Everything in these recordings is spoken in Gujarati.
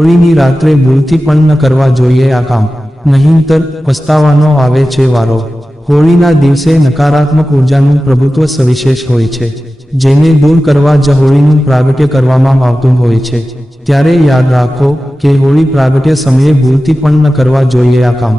હોળીની રાત્રે ભૂલથી પણ ન કરવા જોઈએ આ કામ. નહીંતર પસ્તાવાનો આવે છે વારો. હોળીના દિવસે નકારાત્મક ઉર્જાનું પ્રભુત્વ સવિશેષ હોય છે. જેને દૂર કરવા જ હોળીનું પ્રાગટ્ય કરવામાં આવતું હોય છે. ત્યારે યાદ રાખો કે હોળી પ્રાગટ્ય સમયે ભૂલથી પણ ન કરવા જોઈએ આ કામ.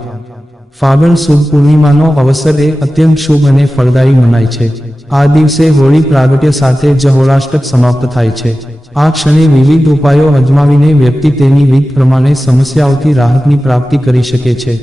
ફાગણ સુદ પૂર્ણિમાનો અવસર એ અત્યંત શુભ અને ફળદાયી મનાય છે. આ દિવસે હોળી પ્રાગટ્ય સાથે જ હોળાષ્ટક સમાપ્ત થાય છે. આ ક્ષણે વિવિધ ઉપાયો અજમાવીને વ્યક્તિ તેની રીત પ્રમાણે સમસ્યાઓથી રાહતની પ્રાપ્તિ કરી શકે છે.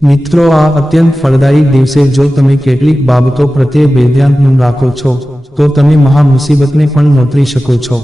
મિત્રો, આ અત્યંત ફળદાયી દિવસે જો તમે કેટલીક બાબતો પ્રત્યે બેધ્યાન રાખો છો, તો તમે મહા મુસીબતને પણ નોતરી શકો છો.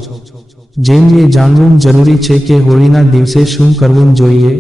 જેમ એ જાણવું જરૂરી છે કે હોળીના દિવસે શું કરવું જોઈએ,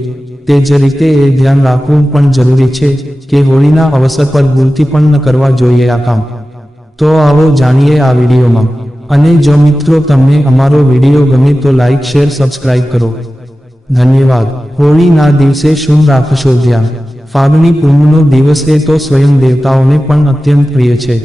તે જ રીતે એ ધ્યાન રાખવું પણ જરૂરી છે કે હોળીના અવસર પર ભૂલથી પણ ન કરવા જોઈએ આ કામ. તો આવો જાણીએ આ વિડીયોમાં. અને જો મિત્રો તમને અમારો વીડિયો ગમે તો લાઈક શેર સબસ્ક્રાઇબ કરો. ધન્યવાદ. હોળીના દિવસે શું રાખશો ધ્યાન ફાગણી પૂર્ણનો દિવસ એ તો સ્વયં દેવતાઓને પણ અત્યંત પ્રિય છે.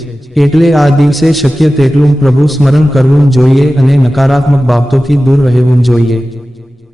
એટલે આ દિવસે શક્ય તેટલું પ્રભુ સ્મરણ કરવું જોઈએ અને નકારાત્મક બાબતોથી દૂર રહેવું જોઈએ.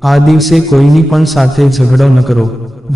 આ દિવસે કોઈની પણ સાથે ઝઘડો ન કરો.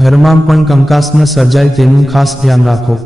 ઘરમાં પણ કંકાસ ન સર્જાય તેનું ખાસ ધ્યાન રાખો.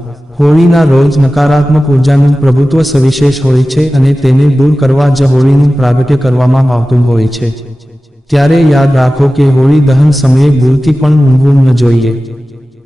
હોળીના રોજ નકારાત્મક ઉર્જાનું પ્રભુત્વ સવિશેષ હોય છે અને તેને દૂર કરવા જ હોળીનું પ્રાગટ્ય કરવામાં આવતું હોય છે. ત્યારે યાદ રાખો કે હોળી દહન સમયે ભૂલથી પણ ઊંઘવું ન જોઈએ.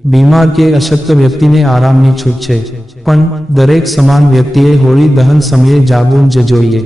બીમાર કે અશક્ત વ્યક્તિને આરામની છૂટ છે. પણ દરેક સમાન વ્યક્તિએ હોળી દહન સમયે જાગવું જ જોઈએ.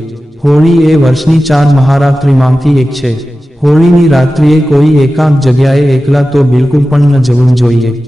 હોળી એ વર્ષની ચાર મહારાત્રિમાંથી એક છે. હોળીની રાત્રિએ કોઈ એકાંત જગ્યાએ એકલા તો બિલકુલ પણ ન જવું જોઈએ.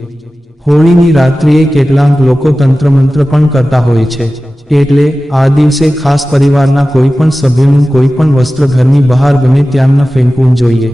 હોળીની રાત્રિએ કેટલાક લોકો તંત્રમંત્ર પણ કરતા હોય છે. એટલે આ દિવસે ખાસ પરિવારના કોઈ પણ સભ્યનું કોઈ પણ વસ્ત્ર ઘરની બહાર ગમે ત્યાં ન ફેંકવું જોઈએ.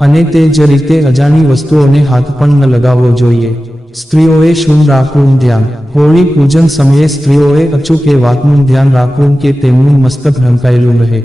અને તે જ રીતે અજાણી વસ્તુઓને હાથ પણ ન લગાવવો જોઈએ. સ્ત્રીઓએ શું રાખવું ધ્યાન? હોળી પૂજન સમયે સ્ત્રીઓએ અચૂક એ વાતનું ધ્યાન રાખવું કે તેમનું મસ્તક ઢંકાયેલું રહે.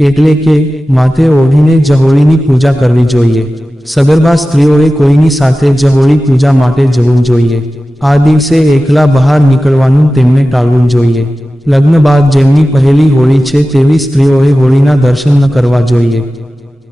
એટલે કે માથે ઓઢીને જ હોળીની પૂજા કરવી જોઈએ. સગર્ભા સ્ત્રીઓએ કોઈની સાથે જ હોળી પૂજા માટે જવું જોઈએ. આ દિવસે એકલા બહાર નીકળવાનું તેમને ટાળવું જોઈએ. લગ્ન બાદ જેમની પહેલી હોળી છે તેવી સ્ત્રીઓએ હોળીના દર્શન ન કરવા જોઈએ.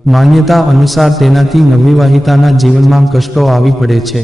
માન્યતા અનુસાર તેનાથી નવવિવાહિતાના જીવનમાં કષ્ટો આવી પડે છે.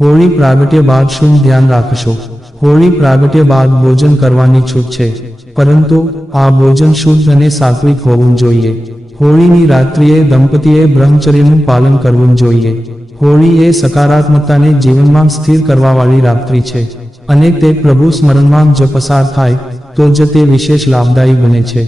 હોળી પ્રાગટ્ય બાદ શું ધ્યાન રાખશો? હોળી પ્રાગટ્ય બાદ ભોજન કરવાની છૂટ છે. પરંતુ આ ભોજન શુદ્ધ અને સાત્વિક હોવું જોઈએ. હોળીની રાત્રિએ દંપતીએ બ્રહ્મચર્યનું પાલન કરવું જોઈએ. હોળી એ સકારાત્મકતાને જીવનમાં સ્થિર કરવાવાળી રાત્રિ છે અને તે પ્રભુ સ્મરણમાં જ પસાર થાય તો જ તે વિશેષ લાભદાયી બને છે.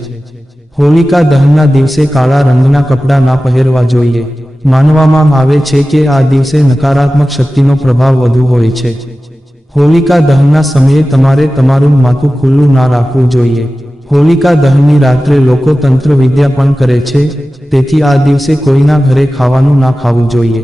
હોલિકા દહનના દિવસે કાળા રંગના કપડાં ના પહેરવા જોઈએ. માનવામાં આવે છે કે આ દિવસે નકારાત્મક શક્તિનો પ્રભાવ વધુ હોય છે. હોલિકા દહનના સમયે તમારે તમારું માથું ખુલ્લું ના રાખવું જોઈએ. હોલિકા દહનની રાત્રે લોકો તંત્ર વિદ્યા પણ કરે છે, તેથી આ દિવસે કોઈના ઘરે ખાવાનું ના ખાવું જોઈએ.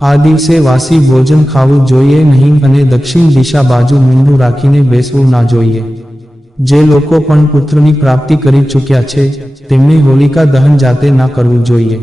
આ દિવસે વાસી ભોજન ખાવું જોઈએ નહીં અને દક્ષિણ દિશા બાજુ મૂંડું રાખીને બેસવું ના જોઈએ. જે લોકો પણ પુત્રની પ્રાપ્તિ કરી ચૂક્યા છે તેમણે હોલિકા દહન જાતે ના કરવું જોઈએ.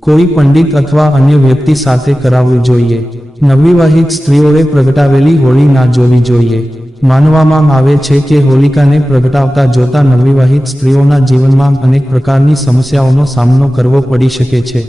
કોઈ પંડિત અથવા અન્ય વ્યક્તિ સાથે કરાવવું જોઈએ. નવવિવાહિત સ્ત્રીઓએ પ્રગટાવેલી હોળી ના જોવી જોઈએ. માનવામાં આવે છે કે હોલિકાને પ્રગટાવતા જોતા નવવિવાહિત સ્ત્રીઓના જીવનમાં અનેક પ્રકારની સમસ્યાઓનો સામનો કરવો પડી શકે છે.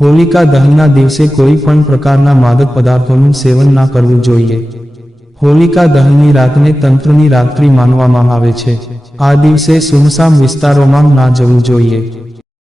હોલિકા દહનના દિવસે કોઈ પણ પ્રકારના માદક પદાર્થોનું સેવન ના કરવું જોઈએ. હોલિકા દહનની રાતને તંત્રની રાત્રિ માનવામાં આવે છે. આ દિવસે સુમસામ વિસ્તારોમાં ના જવું જોઈએ.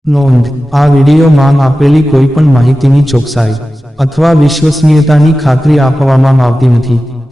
નોંધ, આ વિડીયોમાં આપેલી કોઈ પણ માહિતીની ચોકસાઈ, અથવા વિશ્વસનીયતાની ખાતરી આપવામાં આવતી નથી.